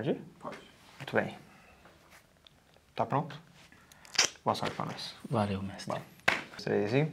Pode ir? Pode. Muito bem. Tá pronto? Boa sorte pra nós. Valeu, mestre. Três e...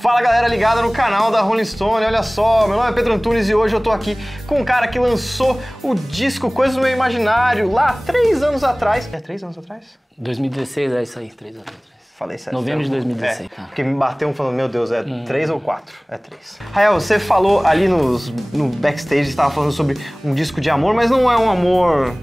Fala galera ligada no canal da Rolling Stone, olha só, meu nome é Pedro Antunes e hoje eu tô aqui com um cara que lançou o disco Coisas do Meu Imaginário lá três anos atrás. É três anos atrás? 2016 é isso aí, três anos atrás. Falei certo. Novembro de certo? 2016, É, tá. porque me bateu um falando, meu Deus, é três ou quatro? É três. Rael, você falou ali nos, no backstage, estava falando sobre um disco de amor, mas não é um amor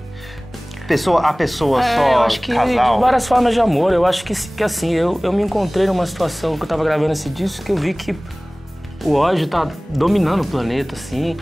pessoa a pessoa, É, só eu acho que casal. várias formas de amor. Eu acho que, que assim, eu, eu me encontrei numa situação que eu tava gravando esse disco que eu vi que o ódio tá dominando o planeta, assim.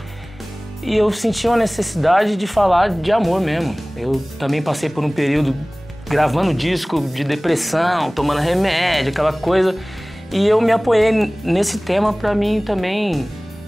E eu senti uma necessidade de falar de amor mesmo. Eu também passei por um período gravando disco de depressão, tomando remédio, aquela coisa. E eu me apoiei nesse tema pra mim também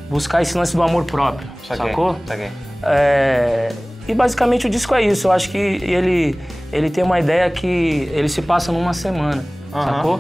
buscar esse lance do amor próprio, Saquei, sacou? saquei. É, e basicamente o disco é isso. Eu acho que ele, ele tem uma ideia que ele se passa numa semana, Aham. sacou?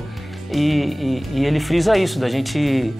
E, e- e ele frisa isso, da gente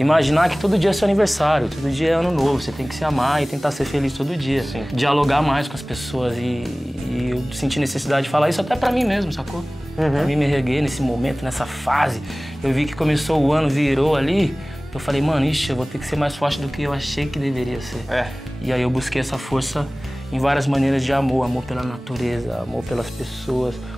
imaginar que todo dia é seu aniversário, todo dia é ano novo. Você tem que se amar e tentar ser feliz todo dia. Sim. Dialogar mais com as pessoas. E, e eu senti necessidade de falar isso até pra mim mesmo, sacou? Uhum. Pra mim me erguer nesse momento, nessa fase. Eu vi que começou o ano, virou ali. Eu falei, mano, ixi, eu vou ter que ser mais forte do que eu achei que deveria ser. É. E aí eu busquei essa força em várias maneiras de amor, amor pela natureza, amor pelas pessoas.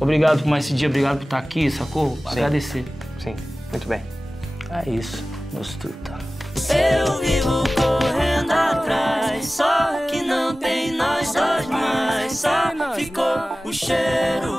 Obrigado por mais esse dia, obrigado por estar aqui, sacou? Agradecer. Sim, muito bem. É isso, meus truta. Eu vivo correndo atrás, só que não tem nós dois mais. Só ficou o cheiro.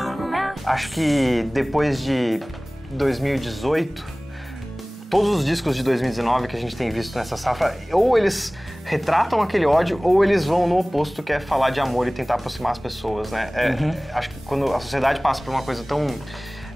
Acho que depois de 2018, todos os discos de 2019 que a gente tem visto nessa safra, ou eles retratam aquele ódio, ou eles vão no oposto, que é falar de amor e tentar aproximar as pessoas, né? É, Acho que quando a sociedade passa por uma coisa tão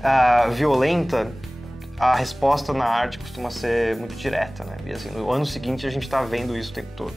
ah, violenta, a resposta na arte costuma ser muito direta, né? E assim, no ano seguinte a gente tá vendo isso o tempo todo.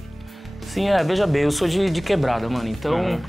Sim, é, veja bem, eu sou de, de quebrada, mano. Então,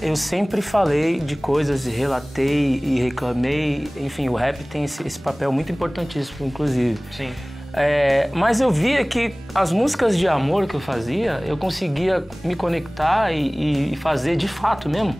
eu sempre falei de coisas, e relatei e reclamei. Enfim, o rap tem esse, esse papel muito importantíssimo, inclusive. Sim. É, mas eu via que as músicas de amor que eu fazia, eu conseguia me conectar e, e fazer de fato mesmo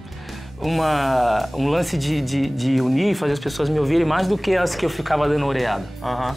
uma, um lance de, de, de unir, fazer as pessoas me ouvirem mais do que as que eu ficava dando oreada. Aham.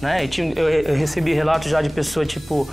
Né? Tinha- eu, eu recebi relatos já de pessoa tipo,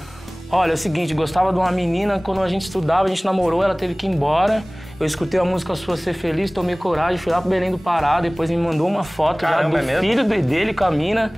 olha, é o seguinte, gostava de uma menina, quando a gente estudava, a gente namorou, ela teve que ir embora. Eu escutei a música sua Ser Feliz, tomei coragem, fui lá pro Belém do Pará, depois me mandou uma foto já Caramba, do é filho dele com a mina.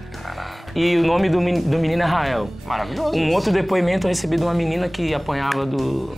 E o nome do, do menino é Rael. Maravilhoso. Um outro depoimento eu recebi de uma menina que apanhava do,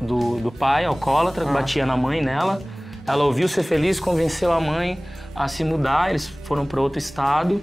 do, do pai, alcoólatra, Ah. batia na mãe nela. Ela ouviu ser feliz, convenceu a mãe a se mudar, eles foram para outro estado.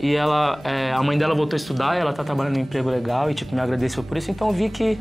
E ela, é, a mãe dela voltou a estudar, ela tá trabalhando num emprego legal e tipo, me agradeceu por isso. Então eu vi que,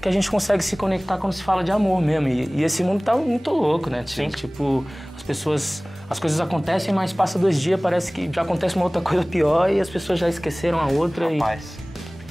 que a gente consegue se conectar quando se fala de amor mesmo. E, e esse mundo tá muito louco, né? Sim. Tipo, as pessoas. As coisas acontecem, mas passa dois dias, parece que já acontece uma outra coisa pior e as pessoas já esqueceram a outra. e- Rapaz.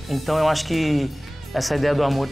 então eu acho que essa ideia do amor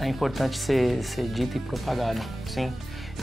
é importante ser, ser dita e propagada. Sim.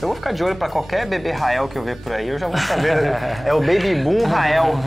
Eu vou ficar de olho pra qualquer bebê Rael que eu ver por aí, eu já vou saber. é o Baby Boom Rael.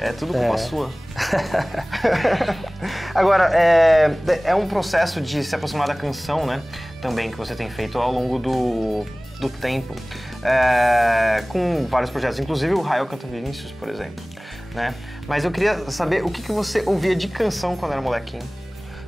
É tudo culpa sua. Agora, é, é um processo de se aproximar da canção, né? Também que você tem feito ao longo do, do tempo. É, com vários projetos, inclusive o Rael Canta Vinícius, por exemplo. Né? Mas eu queria saber o que, que você ouvia de canção quando era molequinho.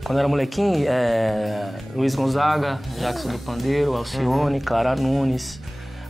Quando eu era molequinho, é, Luiz Gonzaga, Jackson do Pandeiro, Alcione, Clara Nunes,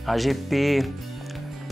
AGP,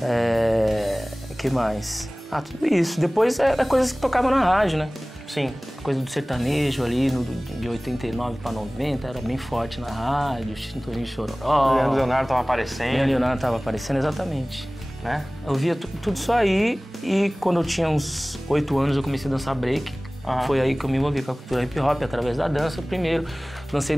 é, que mais? Ah, tudo isso. Depois era coisas que tocavam na rádio, né? Sim. Coisa do sertanejo ali, no, de 89 para 90, era bem forte na rádio, Cinturinho Chororó. O Leandro Leonardo tava aparecendo. Leandro Leonardo tava aparecendo, exatamente. Né? Eu via tu- tudo isso aí e quando eu tinha uns oito anos eu comecei a dançar break. Aham. Foi aí que eu me envolvi com a cultura hip hop através da dança primeiro. Lancei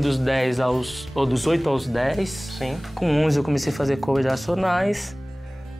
dos 10 aos. ou dos 8 aos 10. Sim. Com 11 eu comecei a fazer cover de Racionais.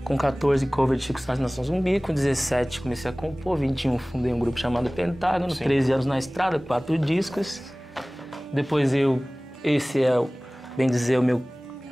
Com 14 cover de Chico Sainz Nação Zumbi. Com 17 comecei a compor. 21 fundei um grupo chamado Pentágono. Sim. 13 anos na estrada, quatro discos. Depois eu. Esse é, bem dizer, o meu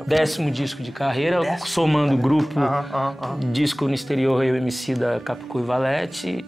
décimo disco de carreira, Décimo? somando o grupo aham, aham. disco no exterior, eu MC da Capicu e Valete.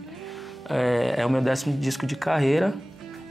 É, é o meu décimo disco de carreira.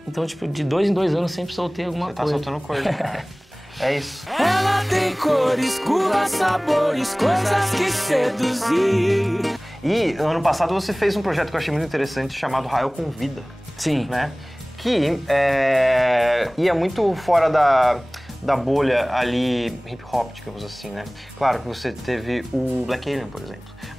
Então, tipo, de dois em dois anos eu sempre soltei alguma Você tá coisa. soltando coisa, cara. É isso. Ela tem cores, curvas, sabores, coisas que seduzir. E ano passado você fez um projeto que eu achei muito interessante chamado Raio Convida, Sim. né? Que é, ia muito fora da, da bolha ali hip hop, digamos assim, né? Claro que você teve o Black Alien, por exemplo.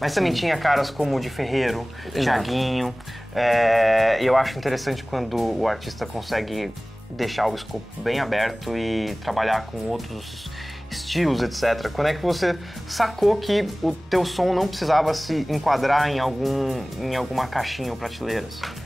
Mas também tinha caras como o de Ferreiro, Exato. Thiaguinho. É, eu acho interessante quando o artista consegue deixar o escopo bem aberto e trabalhar com outros estilos, etc. Quando é que você sacou que o teu som não precisava se enquadrar em algum em alguma caixinha ou prateleira? assim?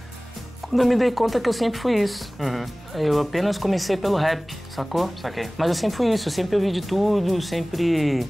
Quando eu me dei conta que eu sempre fui isso. Uhum. Eu apenas comecei pelo rap, sacou? Saquei. Mas eu sempre fui isso, eu sempre ouvi de tudo, sempre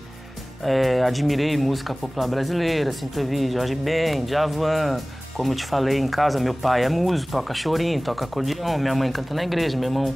é, admirei música popular brasileira, sempre ouvi Jorge Ben, Djavan. Como eu te falei, em casa meu pai é músico, toca chorinho, toca acordeão, minha mãe canta na igreja, meu irmão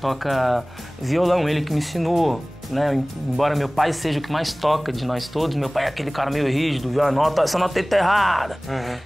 toca violão, ele que me ensinou, né? Embora meu pai seja o que mais toca de nós todos, meu pai é aquele cara meio rígido, viu a nota, essa nota aí tá errada,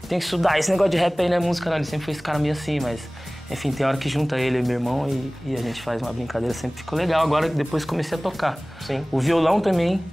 tem que estudar, esse negócio de rap aí não é música não, ele sempre foi esse cara meio assim, mas enfim, tem hora que junta ele e meu irmão e, e a gente faz uma brincadeira, sempre ficou legal. Agora que depois comecei a tocar. Sim. O violão também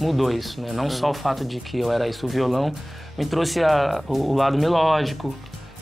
mudou isso, né? Não só o fato de que eu era isso, o violão me trouxe a- o, o lado melódico,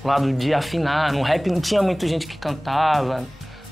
o lado de afinar. No rap não tinha muita gente que cantava.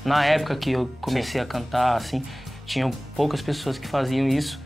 Na época que eu comecei a cantar, assim, tinham poucas pessoas que faziam isso,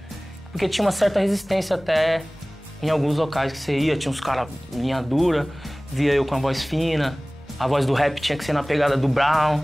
porque tinha uma certa resistência até em alguns locais que você ia, tinha uns caras linha dura, via eu com a voz fina. A voz do rap tinha que ser na pegada do Brown,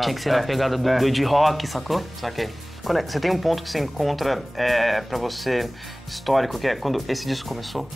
tinha que ser É, na pegada do, é. do Ed Rock, sacou? Saquei. É- você tem um ponto que você encontra é, para você histórico, que é quando esse disco começou?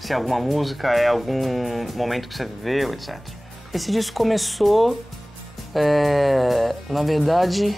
Se é alguma música, é algum momento que você viveu, etc. Esse disco começou, é, na verdade,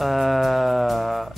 ah,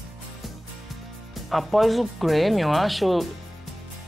após o Grammy, eu acho,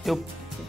eu,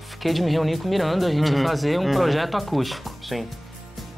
fiquei de me reunir com o Miranda, a gente ia fazer um projeto acústico. Sim.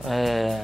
é,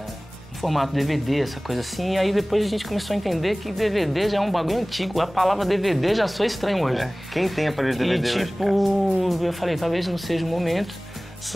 em formato DVD, essa coisa assim. E aí depois a gente começou a entender que DVD já é um bagulho antigo. A palavra DVD já sou estranho hoje. É. Quem tem aparelho de E DVD hoje? tipo, eu falei, talvez não seja o momento.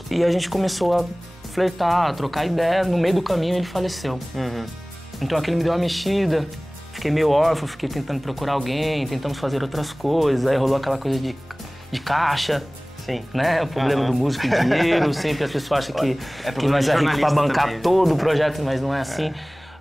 E a gente começou a flertar, a trocar ideia. No meio do caminho ele faleceu. Uhum. Então aquilo me deu uma mexida. Fiquei meio órfão, fiquei tentando procurar alguém, tentamos fazer outras coisas. Aí rolou aquela coisa de, de caixa, Sim. né? O problema Aham. do músico e dinheiro. Sempre as pessoas acham que, É que nós é rico pra jornalista bancar também. todo o projeto, mas não é assim.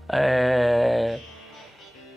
É,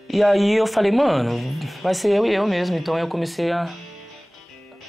E aí eu falei, mano, vai ser eu e eu mesmo. Então eu comecei a.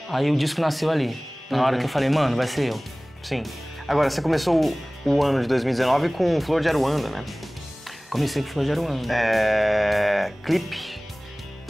Aí o disco nasceu ali. Na hora que eu falei, mano, vai ser eu. Sim. Agora, você começou o, o ano de 2019 com Flor de Aruanda, né? Comecei com Aruanda. É, clipe,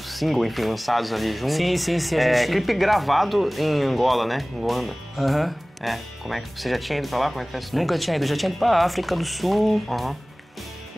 single, enfim, lançados ali juntos. Sim, sim, sim. É, gente... clipe gravado em Angola, né? Em Luanda. Aham. É, como é que você já tinha ido pra lá? Como é que foi essa Nunca tinha ido. Já tinha ido pra África do Sul, Aham.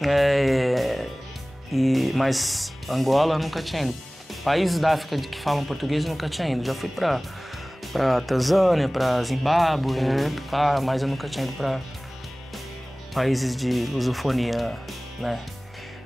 é, e, mas Angola nunca tinha ido. Países da África que falam português nunca tinha ido. Já fui pra, pra Tanzânia, pra Zimbábue, pá, mas eu nunca tinha ido pra países de lusofonia, né?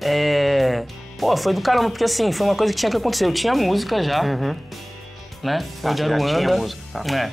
É, pô, foi do caramba, porque assim, foi uma coisa que tinha que acontecer. Eu tinha música já, né? Foi Ah, de já tinha Aruanda. música, tá. É.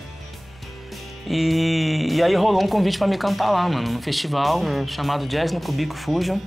E, e aí rolou um convite pra me cantar lá, mano, num festival Hum. chamado Jazz no Cubico Fusion.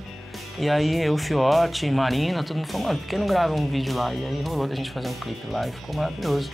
E aí eu, Fiote, Marina, todo mundo falou, mano, por que não grava um vídeo lá? E aí rolou da gente fazer um clipe lá e ficou maravilhoso.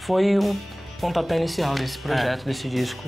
Foi o pontapé inicial desse projeto, desse disco.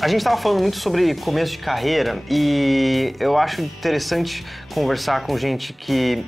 A gente estava falando muito sobre começo de carreira e eu acho interessante conversar com gente que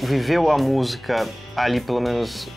viveu a música ali pelo menos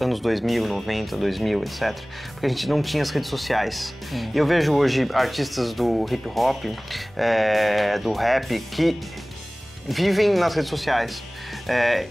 anos 2000, 90, 2000, etc. Porque a gente não tinha as redes sociais. E eu vejo hoje artistas do hip hop, é, do rap, que vivem nas redes sociais. É,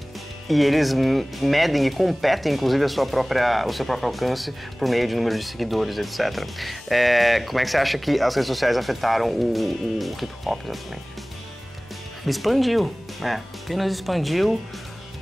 e eles medem e competem, inclusive, a sua própria, o seu próprio alcance por meio de número de seguidores, etc. É, como é que você acha que as redes sociais afetaram o, o hip hop exatamente? Expandiu, É, apenas expandiu,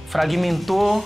fragmentou,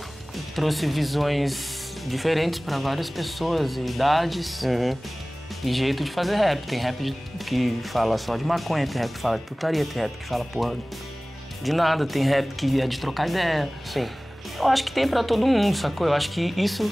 trouxe visões diferentes para várias pessoas, e idades uhum, e jeito de fazer rap. Tem rap que fala só de maconha, tem rap que fala de putaria, tem rap que fala porra de nada, tem rap que é de trocar ideia. sim. Eu acho que tem pra todo mundo, sacou? Eu acho que isso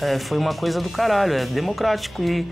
é, foi uma coisa do caralho, é democrático e,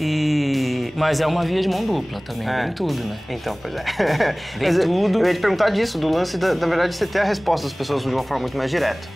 E... Mas é uma via de mão dupla também, É. vem tudo, né? Então, pois é. Vem tudo. Eu ia te perguntar disso, do lance, da, na verdade, você ter a resposta das pessoas de uma forma muito mais direta.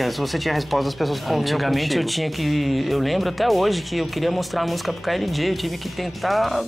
Porque antes você tinha a resposta das pessoas que conviviam Antigamente eu contigo. tinha que. Eu lembro até hoje que eu queria mostrar a música pro KLJ, eu tive que tentar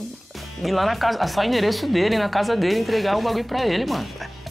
ir lá na casa, achar o endereço dele, na casa dele, entregar o bagulho pra ele, mano.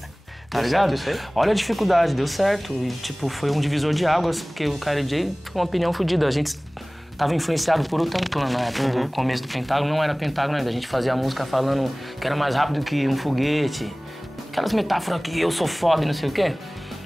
Tá Deu ligado? Olha a dificuldade, deu certo. E, tipo, foi um divisor de águas, porque o KLJ foi uma opinião fodida. A gente tava influenciado por o Tantan na época Uhum. do começo do Pentágono, não era Pentágono ainda. A gente fazia a música falando que era mais rápido que um foguete. Aquelas metáforas que eu sou foda e não sei o quê.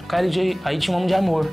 O KLJ, aí tinha um nome de amor.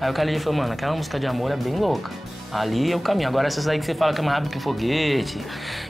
Aí o KLJ falou, mano, aquela música de amor é bem louca. Ali é o caminho. Agora essas aí que você fala que é mais rápido que foguete,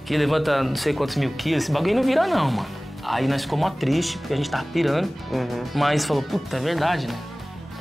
que levanta não sei quantos mil quilos, esse bagulho não vira não, mano. Aí nós ficamos mó triste, porque a gente tava pirando. Uhum. Mas falou, puta, é verdade, né?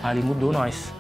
Ali mudou nós.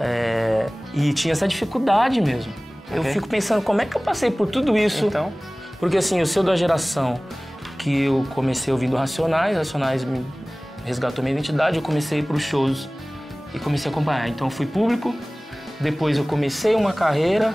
É, e tinha essa dificuldade mesmo. Eu Ok. fico pensando, como é que eu passei por tudo isso? Então, Porque assim, eu sou da geração que eu comecei ouvindo Racionais, Racionais me resgatou minha identidade, eu comecei a ir pros shows e comecei a acompanhar. Então eu fui público, depois eu comecei uma carreira,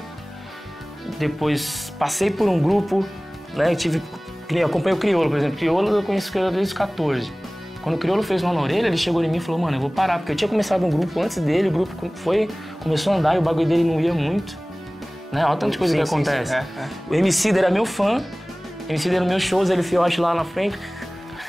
depois passei por um grupo, né? Eu tive, acompanhei o Criolo, por exemplo. Criolo eu conheço o Criolo desde os 14. Quando o Criolo fez Mão na Orelha, ele chegou em mim e falou, mano, eu vou parar, porque eu tinha começado um grupo antes dele, o grupo foi, começou a andar e o bagulho dele não ia muito. Né? Olha tanta coisa Sim, que sim, sim. acontece. É, é. O MC era meu fã, o MC era meus shows, ele fiote lá na frente.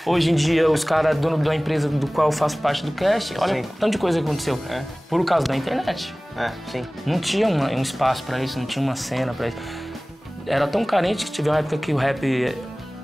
Hoje em dia, os caras, dono da empresa do qual eu faço parte do cast, olha Sim. tanto de coisa que aconteceu. É. Por causa da internet. é, sim. Não tinha uma- um espaço pra isso, não tinha uma cena pra isso. Era tão carente que teve uma época que o rap,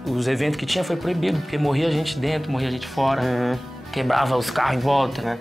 os eventos que tinha foi proibido, porque morria gente dentro, morria gente fora, quebrava os carros em volta. É.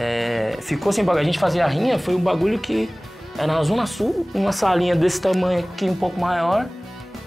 É, ficou sem bagulho. A gente fazia a rinha, foi um bagulho que era na Zona Sul, uma salinha desse tamanho aqui, um pouco maior,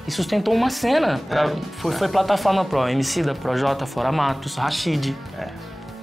e sustentou uma cena. pra- foi, foi plataforma Pro, MC da Projota, Fora Matos, Rashid. É.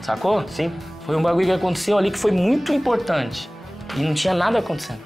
Sacou? Sim. Foi um bagulho que aconteceu ali que foi muito importante. E não tinha nada acontecendo.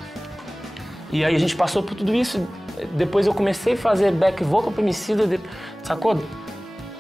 E aí a gente passou por tudo isso. Depois eu comecei a fazer back vocal pro Emicida, de- sacou?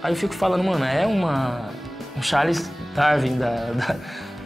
Aí eu fico falando, mano, é uma... Um Charles Darwin da... da-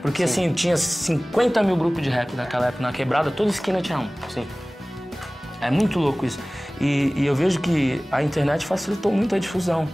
Porque assim, tinha 50 mil grupos de rap naquela época, na quebrada, toda esquina tinha um. Sim. É muito louco isso. E, e eu vejo que a internet facilitou muito a difusão.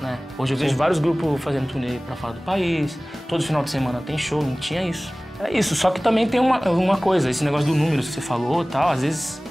Né? Hoje eu vejo vários grupos fazendo turnê pra fora do país, todo final de semana tem show, não tinha isso. É isso, só que também tem uma, uma coisa, esse negócio do número que você falou e tal, às vezes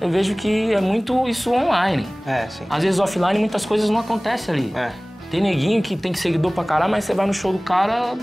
eu vejo que é muito isso online. É, sim. Às vezes offline muitas coisas não acontecem ali. É. Tem neguinho que tem seguidor pra caralho, mas você vai no show do cara,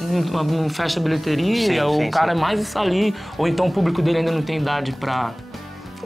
não, não fecha a bilheteria, Sim, ou sim, o cara sim. é mais isso ali, ou então o público dele ainda não tem idade pra,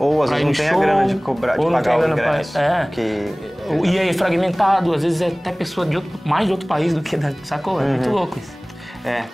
Ou às vezes não tem show, a grana de cobrar, de pagar o grana pra- ingresso. é. Que... E aí fragmentado, às vezes é até pessoa de outro, mais de outro país do que da. Sacou? É Uhum. muito louco isso. É.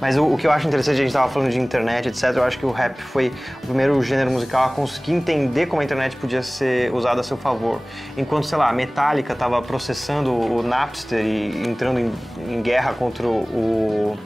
Mas o, o que eu acho interessante, a gente tava falando de internet, etc. Eu acho que o rap foi o primeiro gênero musical a conseguir entender como a internet podia ser usada a seu favor. Enquanto, sei lá, a Metallica tava processando o Napster e entrando em, em guerra contra o.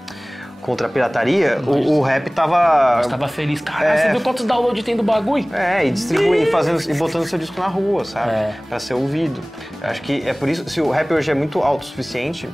contra a pirataria, o, o rap tava. Eu tava feliz. Caralho, É. você viu quantos downloads tem do bagulho? É, e distribuindo, fazendo e botando seu disco na rua, sabe? É. Pra ser ouvido. Acho que é por isso, se o rap hoje é muito autossuficiente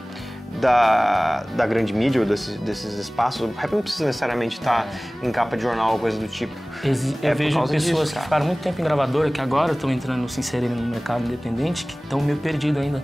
da, da grande mídia ou desses, desses espaços, o rap não precisa necessariamente estar em capa de jornal ou coisa do tipo. Exi- É eu vejo pessoas disso, que cara. ficaram muito tempo em gravadora, que agora estão entrando, se inserindo no mercado independente, que estão meio perdidos ainda.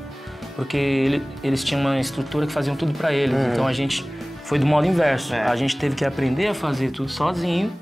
Porque ele- eles tinham uma estrutura que faziam tudo pra eles. Então a gente foi do modo inverso. É. A gente teve que aprender a fazer tudo sozinho.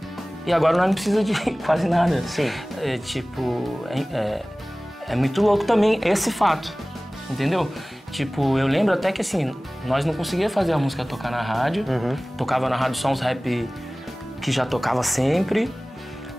E agora nós não precisa de quase nada. Sim. É tipo, é, é- é muito louco também esse fato, entendeu? Tipo, eu lembro até que assim, nós não conseguíamos fazer a música tocar na rádio. Uhum. Tocava na rádio só uns rap que já tocava sempre.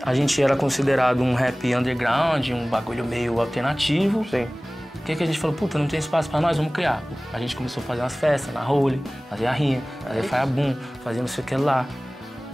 A gente era considerado um rap underground, um bagulho meio alternativo. Sim. O que, que a gente falou? Puta, não tem espaço pra nós, vamos criar. A gente começou a fazer umas festas na Role, fazer a rinha, fazer Firebum, fazer não sei o que lá.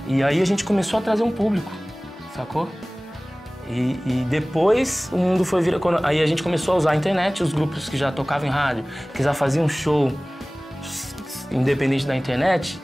E aí a gente começou a trazer um público, sacou? E, e depois o mundo foi virar. quando- Aí a gente começou a usar a internet, os grupos que já tocavam em rádio, que já faziam um show independente da internet,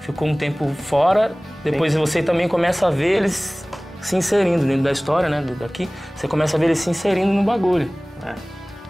ficou um tempo fora. Depois você também começa a ver eles se inserindo dentro da história, né? Daqui, você começa a ver eles se inserindo no bagulho. É.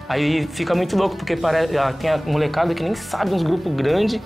Aí fica muito louco, porque parece, ah, tem a molecada que nem sabe uns grupos grandes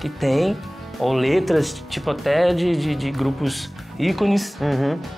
que tem, ou letras, tipo até de, de, de grupos ícones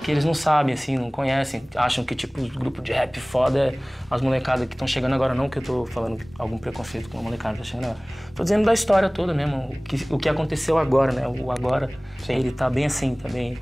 que eles não sabem, assim, não conhecem. Acham que, tipo, grupo de rap foda é as molecadas que estão chegando agora. Não que eu tô falando algum preconceito com a molecada que tá chegando agora. Tô dizendo da história toda mesmo, o que, o que aconteceu agora, né? O agora, ele tá bem assim, tá bem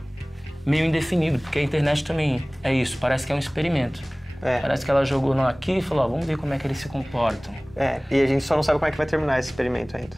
meio indefinido, porque a internet também é isso, parece que é um experimento. É. Parece que ela jogou não aqui e falou, ó, vamos ver como é que eles se comportam. É, e a gente só não sabe como é que vai terminar esse experimento ainda.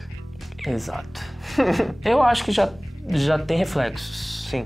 Exato. eu acho que já, já tem reflexos. Sim.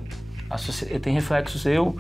Tem reflexos. Eu,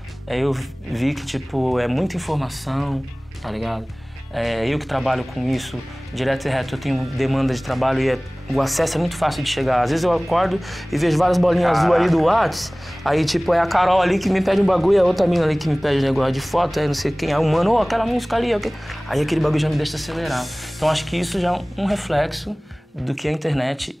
é, eu vi que, tipo, é muita informação, tá ligado? É, eu que trabalho com isso, direto e reto, eu tenho demanda de trabalho e é- o acesso é muito fácil de chegar. Às vezes eu acordo e vejo várias bolinhas azul ali do Whats, aí, tipo, é a Carol ali que me pede um bagulho, a outra mina ali que me pede negócio de foto, aí não sei quem, aí o mano, ô, aquela música ali, ok? aí aquele bagulho já me deixa acelerar. Então acho que isso já é um reflexo do que a internet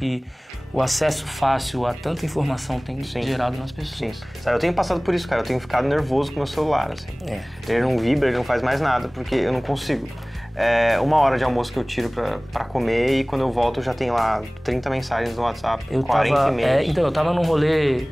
e o acesso fácil a tanta informação tem Sim. gerado nas Sim. pessoas. Sabe, eu tenho passado por isso, cara. Eu tenho ficado nervoso com o meu celular, assim. É. Ele não vibra, ele não faz mais nada, porque eu não consigo. É uma hora de almoço que eu tiro pra, pra comer e quando eu volto já tem lá 30 mensagens no WhatsApp, Eu 40 tava, e-mails. é, então, eu tava num rolê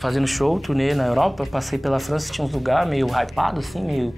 fazendo show, turnê na Europa, passei pela França, tinha uns lugares meio hypado, assim, meio...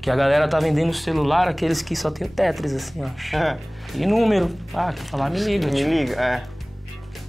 Que a galera tá vendendo celular, aqueles que só tem o Tetris, assim, ó. É, E número. Ah, quer falar, me liga. me tipo. liga, é.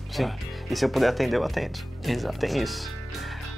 Sim. E se eu puder atender, eu atendo. Exato. Tem isso.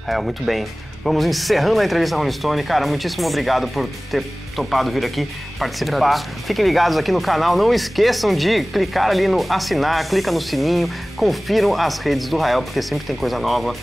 É, muito bem. Vamos encerrando a entrevista Rolling Stone. Cara, muitíssimo obrigado por ter topado vir aqui participar. Agradeço. Fiquem ligados aqui no canal. Não esqueçam de clicar ali no assinar, clica no sininho, confiram as redes do Rael, porque sempre tem coisa nova.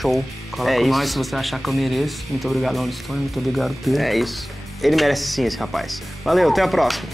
Show. Cola é nós se você achar que eu mereço. Muito obrigado, Rolling Stone. Muito obrigado, Pedro. É isso. Ele merece sim, esse rapaz. Valeu, até a próxima.